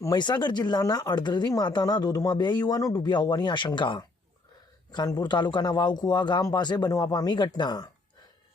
મહીસાગર જિલ્લાના અડધરદી માતાના ધોધમાં બે યુવાનો ડૂબ્યા હોવાની આશંકા. કાનપુર તાલુકાના વાવકુવા ગામ પાસે બનવા પામી ઘટના.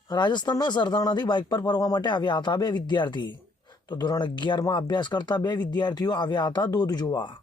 રાજસ્થાનના સરદાણાથી બાઇક પર ફરવા માટે આવ્યા હતા બે વિદ્યાર્થી. તો ધોરણ અગિયારમાં અભ્યાસ કરતા બે વિદ્યાર્થીઓ આવ્યા હતા ધોધ જોવા.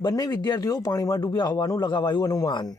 બંને વિદ્યાર્થીઓ પાણીમાં ડૂબ્યા હોવાનું લગાવાયું અનુમાન.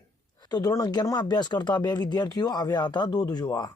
તો ધોરણ અગિયારમાં અભ્યાસ કરતા બે વિદ્યાર્થીઓ આવ્યા હતા ધોધ જોવા.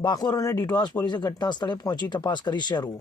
બાકોર અને ડીટવાસ પોલીસે ઘટના સ્થળે પહોંચી તપાસ કરી શરૂ.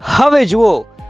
હવે જુઓ